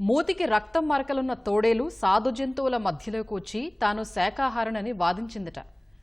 మూతికి రక్తం మరకలున్న తోడేలు సాధు జంతువుల మధ్యలోకి వచ్చి తాను శాఖాహారనని వాదించిందట.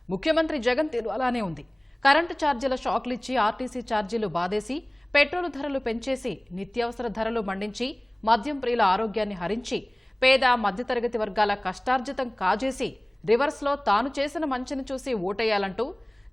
ముఖ్యమంత్రి జగన్ తీరు అలానే ఉంది. కరెంటు ఛార్జీల షాక్లిచ్చి ఆర్టీసీ ఛార్జీలు బాధేసి పెట్రోలు ధరలు పెంచేసి నిత్యావసర ధరలు మండించి మద్యం ప్రియుల ఆరోగ్యాన్ని హరించి పేద మధ్యతరగతి వర్గాల కష్టార్జితం కాజేసి రివర్స్లో తాను చేసిన మంచిని చూసి ఓటేయాలంటూ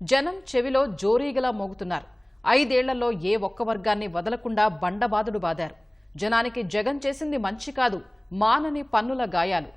జనం చెవిలో జోరీగలా మోగుతున్నారు. ఐదేళ్ళలో ఏ ఒక్క వర్గాన్ని వదలకుండా బండబాదుడు బాదారు. జనానికి జగన్ చేసింది మంచి కాదు మానని పన్నుల గాయాలు.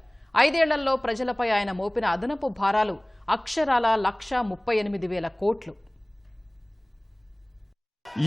ఐదేళ్ళలో ప్రజలపై ఆయన మోపిన అదనపు భారాలు అక్షరాల లక్ష ముప్పై ఎనిమిది వేల కోట్లు.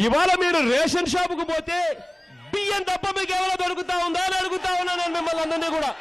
ఇవాళ మీరు రేషన్ షాపుకు పోతే బియ్యం తప్ప మీకు ఏమైనా దొరుకుతా ఉందా అని అడుగుతా ఉన్నాను మిమ్మల్ని అందరినీ కూడా.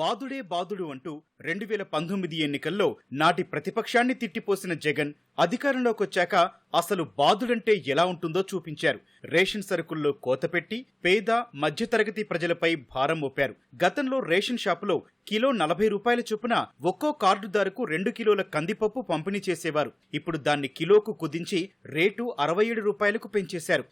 బాదుడే బాదుడు అంటూ రెండు వేల పంతొమ్మిది ఎన్నికల్లో నాటి ప్రతిపక్షాన్ని తిట్టిపోసిన జగన్ అధికారంలోకొచ్చాక అసలు బాదుడంటే ఎలా ఉంటుందో చూపించారు. రేషన్ సరుకుల్లో కోత పెట్టి పేద మధ్యతరగతి ప్రజలపై భారం మోపారు. గతంలో రేషన్ షాపులో కిలో నలభై రూపాయల చొప్పున ఒక్కో కార్డుదారుకు రెండు కిలోల కందిపప్పు పంపిణీ చేసేవారు. ఇప్పుడు దాన్ని కిలోకు కుదించి రేటు అరవై ఏడు రూపాయలకు పెంచేశారు.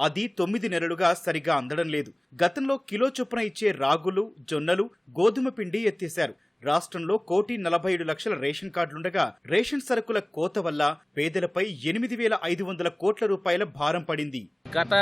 అది తొమ్మిది నెలలుగా సరిగా అందడం లేదు. గతంలో కిలో చొప్పున ఇచ్చే రాగులు జొన్నలు గోధుమ పిండి ఎత్తేశారు. రాష్ట్రంలో కోటి నలభై ఏడు లక్షల రేషన్ కార్డులుండగా రేషన్ సరుకుల కోత వల్ల పేదలపై ఎనిమిది వేల ఐదు వందల కోట్ల రూపాయల భారం పడింది. గత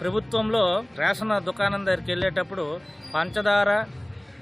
ప్రభుత్వంలో రేషన్ దుకాణం దగ్గరికి వెళ్ళేటప్పుడు పంచదార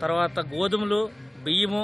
తర్వాత గోధుమలు బియ్యము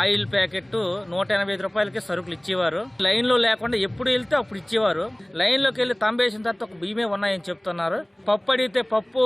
ఆయిల్ ప్యాకెట్ నూట ఎనభై ఐదు రూపాయలకి సరుకులు ఇచ్చేవారు. లైన్లో లేకుండా ఎప్పుడు వెళ్తే అప్పుడు ఇచ్చేవారు. లైన్లోకి వెళ్ళి తంబేసిన తర్వాత ఒక బియ్యమే ఉన్నాయని చెప్తున్నారు. పప్పు అడిగితే పప్పు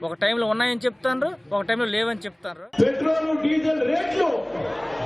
ఒక టైంలో ఉన్నాయని చెప్తారు ఒక టైంలో లేవని చెప్తారు పెట్రోల్ డీజిల్ రేట్లు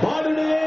బాడుడే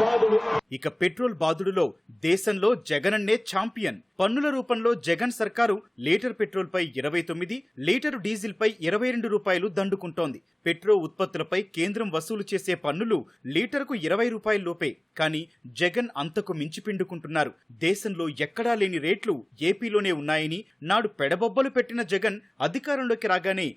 బాదుడు ఇక పెట్రోల్ బాదుడులో దేశంలో జగనన్నే ఛాంపియన్. పన్నుల రూపంలో జగన్ సర్కారు లీటర్ పెట్రోల్ పై ఇరవై తొమ్మిది లీటరు డీజిల్ పై ఇరవై రెండు రూపాయలు దండుకుంటోంది. పెట్రో ఉత్పత్తులపై కేంద్రం వసూలు చేసే పన్నులు లీటర్కు ఇరవై రూపాయల లోపే. కానీ జగన్ అంతకు మించి పిండుకుంటున్నారు. దేశంలో ఎక్కడా లేని రేట్లు ఏపీలోనే ఉన్నాయని నాడు పెడబొబ్బలు పెట్టిన జగన్ అధికారంలోకి రాగానే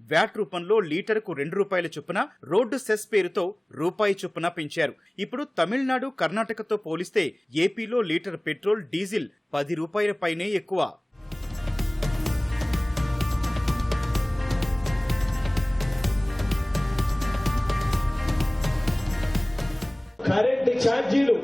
వ్యాట్ రూపంలో లీటర్కు రెండు రూపాయల చొప్పున రోడ్డు సెస్ పేరుతో రూపాయి చొప్పున పెంచారు. ఇప్పుడు తమిళనాడు కర్ణాటక కర్ణాటకతో పోలిస్తే ఏపీలో లీటర్ పెట్రోల్ డీజిల్ పది రూపాయల పైనే ఎక్కువ. కరెంట్ ఛార్జీలు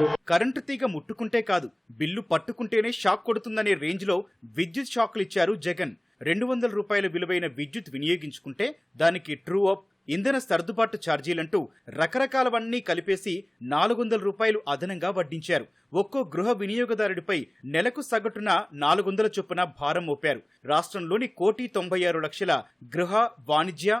తీగ ముట్టుకుంటే కాదు బిల్లు పట్టుకుంటేనే షాక్ కొడుతుందనే రేంజ్లో విద్యుత్ షాకులు ఇచ్చారు జగన్. రెండు వందల రూపాయల విలువైన విద్యుత్ వినియోగించుకుంటే దానికి ట్రూ అప్ ఇంధన సర్దుబాటు ఛార్జీలంటూ రకరకాలవన్నీ కలిపేసి నాలుగు వందల రూపాయలు అదనంగా వడ్డించారు. ఒక్కో గృహ వినియోగదారుడిపై నెలకు సగటున నాలుగు వందల చొప్పున భారం మోపారు. రాష్ట్రంలోని కోటి తొంభై ఆరు లక్షల గృహ వాణిజ్య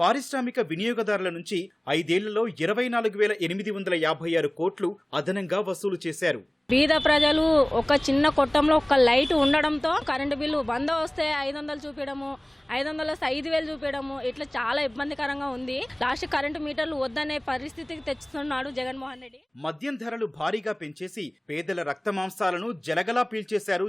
పారిశ్రామిక వినియోగదారుల నుంచి ఐదేళ్ళలో ఇరవై నాలుగు వేల ఎనిమిది వందల యాభై ఆరు కోట్లు అదనంగా వసూలు చేశారు. బీద ప్రజలు ఒక చిన్న కొట్టంలో ఒక లైట్ ఉండడంతో కరెంటు బిల్లు వంద వస్తే ఐదు వందలు చూపించడము ఐదు వందలు వస్తే ఐదు వేలు చూపించడము ఇట్లా చాలా ఇబ్బందికరంగా ఉంది. లాస్ట్ కరెంటు మీటర్లు వద్దనే పరిస్థితికి తెచ్చుతున్నాడు జగన్మోహన్ రెడ్డి. మద్యం ధరలు భారీగా పెంచేసి పేదల రక్తమాంసాలను జలగలా పీల్చేశారు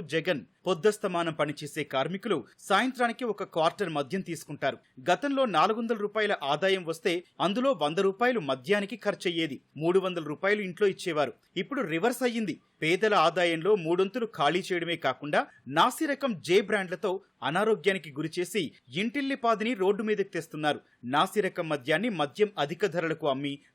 జగన్. పొద్దస్తమానం పనిచేసే కార్మికులు సాయంత్రానికి ఒక క్వార్టర్ మద్యం తీసుకుంటారు. గతంలో నాలుగు వందల రూపాయల ఆదాయం వస్తే అందులో వంద రూపాయలు మద్యానికి ఖర్చయ్యేది. మూడు వందల రూపాయలు ఇంట్లో ఇచ్చేవారు. ఇప్పుడు రివర్స్ అయ్యింది. పేదల ఆదాయంలో మూడొంతులు ఖాళీ చేయడమే కాకుండా నాసిరకం జే బ్రాండ్లతో అనారోగ్యానికి గురిచేసి ఇంటిల్లిపాదిని రోడ్డు మీదకు తెస్తున్నారు. నాసిరకం మద్యాన్ని మద్యం అధిక ధరలకు అమ్మి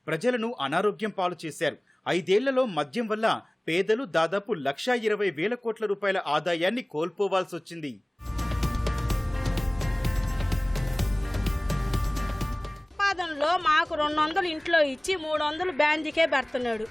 ప్రజలను అనారోగ్యం పాలు చేశారు. ఐదేళ్ళలో మద్యం వల్ల పేదలు దాదాపు లక్షా ఇరవై వేల కోట్ల రూపాయల ఆదాయాన్ని కోల్పోవాల్సొచ్చింది. ఉత్పాదనలో మాకు రెండు వందలు ఇంట్లో ఇచ్చి మూడు వందలు బ్యాందికే పెడుతున్నాడు.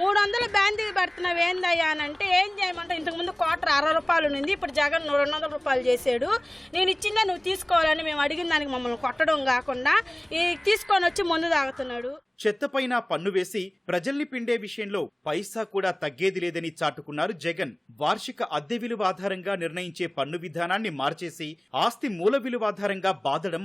మూడు వందలు బ్యాందికి పెడుతున్నావు ఏందయ్యా అని అంటే ఏం చేయమంటే ఇంతకుముందు కోటర్ అరవై రూపాయలు ఉంది ఇప్పుడు జగన్ రెండు వందల రూపాయలు చేశాడు. నేను ఇచ్చిందా నువ్వు తీసుకోవాలని మేము అడిగిన దానికి మమ్మల్ని కొట్టడం కాకుండా ఈ తీసుకొని వచ్చి ముందు తాగుతున్నాడు. చెత్తపైన పన్ను వేసి ప్రజల్ని పిండే విషయంలో పైసా కూడా తగ్గేది లేదని చాటుకున్నారు జగన్. వార్షిక అద్దె విలువ ఆధారంగా నిర్ణయించే పన్ను విధానాన్ని మార్చేసి ఆస్తి మూల విలువ ఆధారంగా బాధడం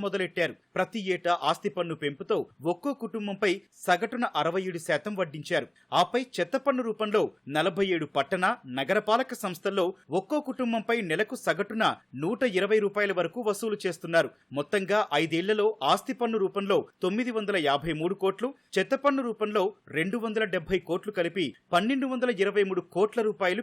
మొదలెట్టారు. ప్రతి ఏటా ఆస్తి పన్ను పెంపుతో ఒక్కో కుటుంబంపై సగటున అరవై ఏడు శాతం వడ్డించారు. ఆపై చెత్త పన్ను రూపంలో నలభై ఏడు పట్టణ నగరపాలక సంస్థల్లో ఒక్కో కుటుంబంపై నెలకు సగటున నూట ఇరవై రూపాయల వరకు వసూలు చేస్తున్నారు. మొత్తంగా ఐదేళ్ళలో ఆస్తి పన్ను రూపంలో తొమ్మిది వందల యాభై మూడు కోట్లు చెత్త పన్ను రూపంలో రెండు వందల డెబ్బై కోట్లు కలిపి పన్నెండు వందల ఇరవై మూడు కోట్ల రూపాయలు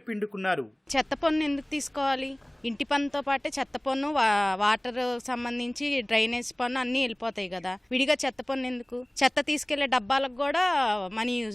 పిండుకున్నారు. చెత్త పన్ను ఎందుకు తీసుకోవాలి? ఇంటి పన్నుతో పాటే చెత్త పన్ను వా- వాటర్ సంబంధించి డ్రైనేజ్ పన్ను అన్నీ వెళ్ళిపోతాయి కదా. విడిగా చెత్త పన్ను ఎందుకు? చెత్త తీసుకెళ్ళే డబ్బాలకు కూడా మనీ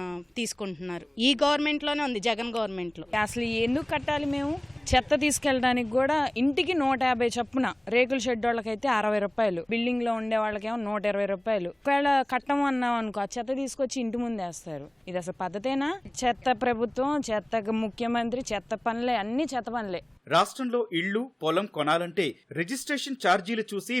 తీసుకుంటున్నారు. ఈ గవర్నమెంట్లోనే ఉంది జగన్ గవర్నమెంట్లో అసలు ఎందుకు కట్టాలి మేము? చెత్త తీసుకెళ్ళడానికి కూడా ఇంటికి నూట యాభై చొప్పున రేకుల షెడ్ వాళ్ళకైతే అరవై రూపాయలు. బిల్డింగ్లో ఉండే వాళ్ళకేమో నూట ఇరవై రూపాయలు. ఒకవేళ కట్టం అన్నాం అనుకో ఆ చెత్త తీసుకొచ్చి ఇంటి ముందు వేస్తారు. ఇది అసలు పద్ధతేనా? చెత్త ప్రభుత్వం చెత్త ముఖ్యమంత్రి చెత్త పనులే అన్ని చెత్త పనులే. రాష్ట్రంలో ఇళ్ళు పొలం కొనాలంటే రిజిస్ట్రేషన్ ఛార్జీలు చూసి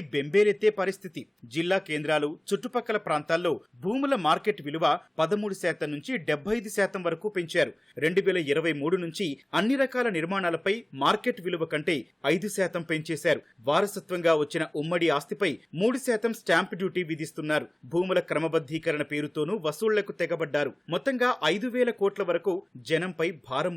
బెంబేలెత్తే పరిస్థితి. జిల్లా కేంద్రాలు చుట్టుపక్కల ప్రాంతాల్లో భూముల మార్కెట్ విలువ పదమూడు శాతం నుంచి డెబ్బై ఐదు శాతం వరకు పెంచారు. రెండు వేల ఇరవై మూడు నుంచి అన్ని రకాల నిర్మాణాలపై మార్కెట్ విలువ కంటే ఐదు శాతం పెంచేశారు. వారసత్వంగా వచ్చిన ఉమ్మడి ఆస్తిపై మూడు శాతం స్టాంప్ డ్యూటీ విధిస్తున్నారు. భూముల క్రమబద్ధీకరణ పేరుతోనూ వసూళ్ళకు తెగబడ్డారు. మొత్తంగా ఐదు వేల కోట్ల వరకు జనంపై భారం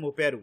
మోపారు.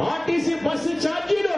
ఆర్టీసీ బస్సు ఛార్జీలు.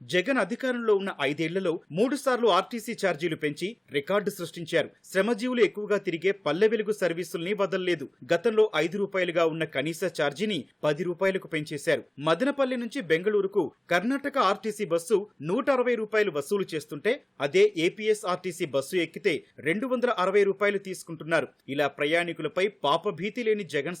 జగన్ అధికారంలో ఉన్న ఐదేళ్ళలో మూడు సార్లు ఆర్టీసీ ఛార్జీలు పెంచి రికార్డు సృష్టించారు. శ్రమజీవులు ఎక్కువగా తిరిగే పల్లె వెలుగు సర్వీసుల్ని వదల్లేదు. గతంలో ఐదు రూపాయలుగా ఉన్న కనీస ఛార్జీని పది రూపాయలకు పెంచేశారు. మదనపల్లి నుంచి బెంగళూరుకు కర్ణాటక ఆర్టీసీ బస్సు నూట అరవై రూపాయలు వసూలు చేస్తుంటే అదే ఏపీఎస్ ఆర్టీసీ బస్సు ఎక్కితే రెండు వందల అరవై రూపాయలు తీసుకుంటున్నారు. ఇలా ప్రయాణికులపై పాపభీతి లేని జగన్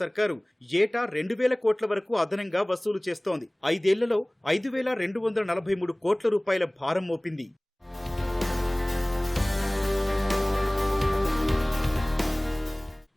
సర్కారు ఏటా రెండు వేల కోట్ల వరకు అదనంగా వసూలు చేస్తోంది. ఐదేళ్ళలో ఐదు వేల రెండు వందల నలభై మూడు కోట్ల రూపాయల భారం మోపింది.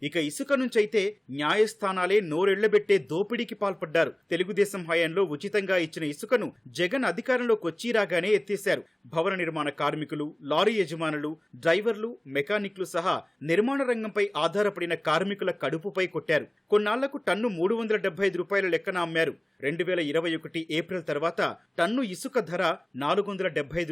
ఇక ఇసుక నుంచైతే న్యాయస్థానాలే నోరెళ్ళబెట్టే దోపిడీకి పాల్పడ్డారు. తెలుగుదేశం హయాంలో ఉచితంగా ఇచ్చిన ఇసుకను జగన్ అధికారంలోకి వచ్చి రాగానే ఎత్తేశారు. భవన నిర్మాణ కార్మికులు లారీ యజమానులు డ్రైవర్లు మెకానిక్లు సహా నిర్మాణ రంగంపై ఆధారపడిన కార్మికుల కడుపుపై కొట్టారు. కొన్నాళ్ళకు టన్ను మూడు వందల డెబ్బై ఐదు రూపాయల లెక్కన అమ్మారు. రెండు వేల ఇరవై ఒకటి ఏప్రిల్ తర్వాత టన్ను ఇసుక ధర నాలుగు వందల డెబ్బై ఐదు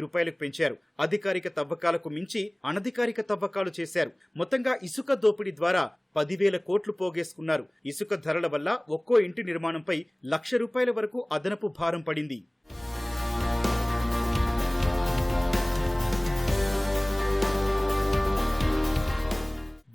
రూపాయలకు పెంచారు. అధికారిక తవ్వకాలకు మించి అనధికారిక తవ్వకాలు చేశారు. మొత్తంగా ఇసుక దోపిడీ ద్వారా పదివేల కోట్లు పోగేసుకున్నారు. ఇసుక ధరల వల్ల ఒక్కో ఇంటి నిర్మాణంపై లక్ష రూపాయల వరకు అదనపు భారం పడింది.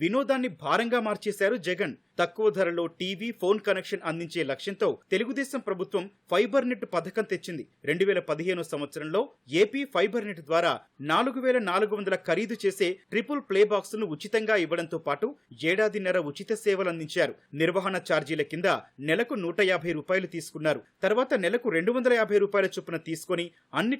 వినోదాన్ని భారంగా మార్చేశారు జగన్. తక్కువ ధరలో టీవీ ఫోన్ కనెక్షన్ అందించే లక్ష్యంతో తెలుగుదేశం ప్రభుత్వం ఫైబర్ నెట్ పథకం తెచ్చింది. రెండు వేల పదిహేను సంవత్సరంలో ఏపీ ఫైబర్ నెట్ ద్వారా నాలుగు వేల నాలుగు వందల ఖరీదు చేసే ట్రిపుల్ ప్లే బాక్సులను ఉచితంగా ఇవ్వడంతో పాటు ఏడాదిన్నర ఉచిత సేవలు అందించారు. నిర్వహణ ఛార్జీల కింద నెలకు నూట యాభై రూపాయలు తీసుకున్నారు. తర్వాత నెలకు రెండు వందల యాభై రూపాయల చొప్పున తీసుకొని అన్ని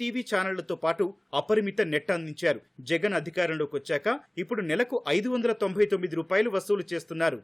టీవీ ఛానళ్ళతో పాటు అపరిమిత నెట్ అందించారు. జగన్ అధికారంలోకి వచ్చాక ఇప్పుడు నెలకు ఐదు వందల తొంభై తొమ్మిది రూపాయలు వసూలు చేస్తున్నారు.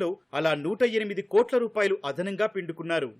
ఐదేళ్ళలో అలా నూట ఎనిమిది కోట్ల రూపాయలు అదనంగా పిండుకున్నారు.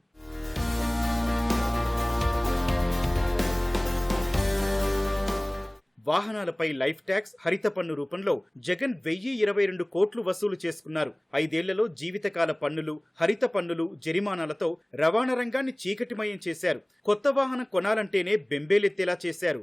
వాహనాలపై లైఫ్ ట్యాక్స్ హరిత పన్ను రూపంలో జగన్ వెయ్యి ఇరవై రెండు కోట్లు వసూలు చేసుకున్నారు. ఐదేళ్ళలో జీవితకాల పన్నులు హరిత పన్నులు జరిమానాలతో రవాణా రంగాన్ని చీకటిమయం చేశారు. కొత్త వాహనం కొనాలంటేనే బెంబేలెత్తేలా చేశారు.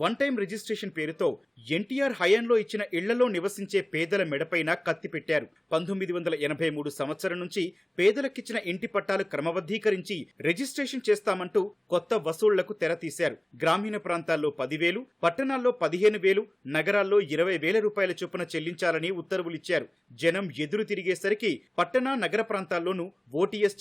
వన్ టైం రిజిస్ట్రేషన్ పేరుతో ఎన్టీఆర్ హయాంలో ఇచ్చిన ఇళ్ళలో నివసించే పేదల మెడపైన కత్తి పెట్టారు. పంతొమ్మిది వందల ఎనభై మూడు సంవత్సరం నుంచి పేదలకిచ్చిన ఇంటి పట్టాలు క్రమబద్ధీకరించి రిజిస్ట్రేషన్ చేస్తామంటూ కొత్త వసూళ్ళకు తెరతీశారు గ్రామీణ ప్రాంతాల్లో పదివేలు పట్టణాల్లో పదిహేను వేలు నగరాల్లో ఇరవై వేల రూపాయల చొప్పున చెల్లించాలని ఉత్తర్వులిచ్చారు. జనం ఎదురు తిరిగేసరికి పట్టణ నగర ప్రాంతాల్లోనూ ఓటీఎస్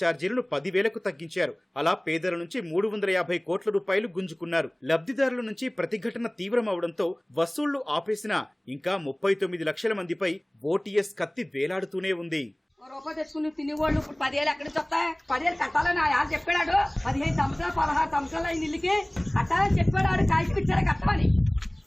ఛార్జీలను పదివేలకు తగ్గించారు. అలా పేదల నుంచి మూడు వందల యాభై కోట్ల రూపాయలు గుంజుకున్నారు. లబ్ధిదారుల నుంచి ప్రతిఘటన తీవ్రమవడంతో వసూళ్ళు ఆపేసిన ఇంకా ముప్పై తొమ్మిది లక్షల మందిపై ఓటీఎస్ కత్తి వేలాడుతూనే ఉంది. ఓ రూపాయి తెచ్చుకుని తినేవాళ్ళు ఇప్పుడు పదివేలు ఎక్కడి పదివేలు కట్టాలని ఆ చెప్పాడు. పదిహేను సంవత్సరాలు పదహారు సంవత్సరాలు అయిన ఇల్లుకి. కట్టాలని చెప్పాడు ఆడు కాగితం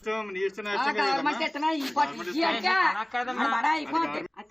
గవర్నమెంట్ ఇస్తున్నా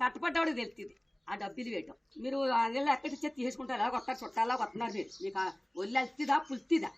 కట్టపడ్డాడు తెలుస్తుంది. ఆ డబ్బులు వేయటం మీరు అదే ఎక్కడి నుంచి తీసుకుంటారా వస్తారు చుట్టాలా వస్తున్నారు మీరు. మీకు ఒళ్ళు అల్తిదా పుల్తిదా?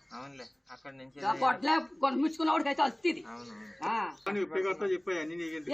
గొడ్ల కొనుముచ్చుకున్నవాడికి అయితే వస్తుంది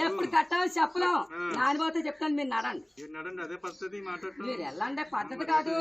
ఎప్పుడు కట్టాలి చెప్పలేం నానిపోతే చెప్తాను మీరు నడండి. మీరు వెళ్ళండి పద్ధతి కాదు.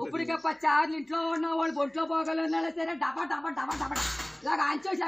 ఇప్పటికే పచ్చి ఆరులు ఇంట్లో ఉన్న వాళ్ళు ఒంట్లో పోగలు ఉన్నాడు సరే డబా డబా డబా డబా. ఇలాగ ఆంచేసి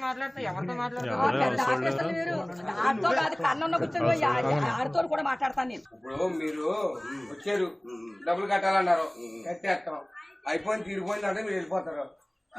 మాట్లాడితే ఎవరితో మీరు? కాదు కన్నున్న కూర్చొని ఆడితో కూడా మాట్లాడతాను నేను. ఇప్పుడు మీరు వచ్చారు. డబ్బులు కట్టాలన్నారు. కట్టేస్తాం. అయిపోయింది తీరిపోయింది అంటే మీరు వెళ్ళిపోతారు.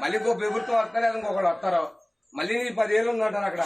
మళ్ళీ ఇంకో ప్రభుత్వం వస్తారు? లేదా ఇంకొకళ్ళు వస్తారు? మళ్ళీ నీ పదేళ్ళు ఉందంటారు అక్కడ.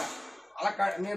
అలా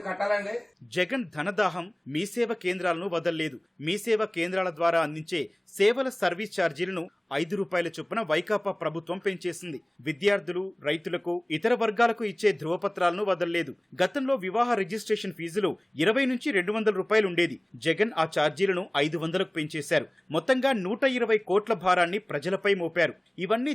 కట్టాలండి. జగన్ ధనదాహం మీ సేవ కేంద్రాలను వదల్లేదు. మీ సేవ కేంద్రాల ద్వారా అందించే సేవల సర్వీస్ ఛార్జీలను ఐదు రూపాయల చొప్పున వైకాపా ప్రభుత్వం పెంచేసింది. విద్యార్థులు రైతులకు ఇతర వర్గాలకు ఇచ్చే ధృవపత్రాలను వదల్లేదు. గతంలో వివాహ రిజిస్ట్రేషన్ ఫీజులు ఇరవై నుంచి రెండు వందల రూపాయలు ఉండేది జగన్ ఆ ఛార్జీలను ఐదు వందలకు పెంచేశారు. మొత్తంగా నూట ఇరవై కోట్ల భారాన్ని ప్రజలపై మోపారు. ఇవన్నీ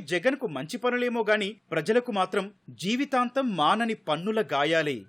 జగన్కు మంచి పనులేమో గాని ప్రజలకు మాత్రం జీవితాంతం మానని పన్నుల గాయాలే.